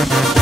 Viene,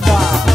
Baba.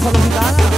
Casa Lombana.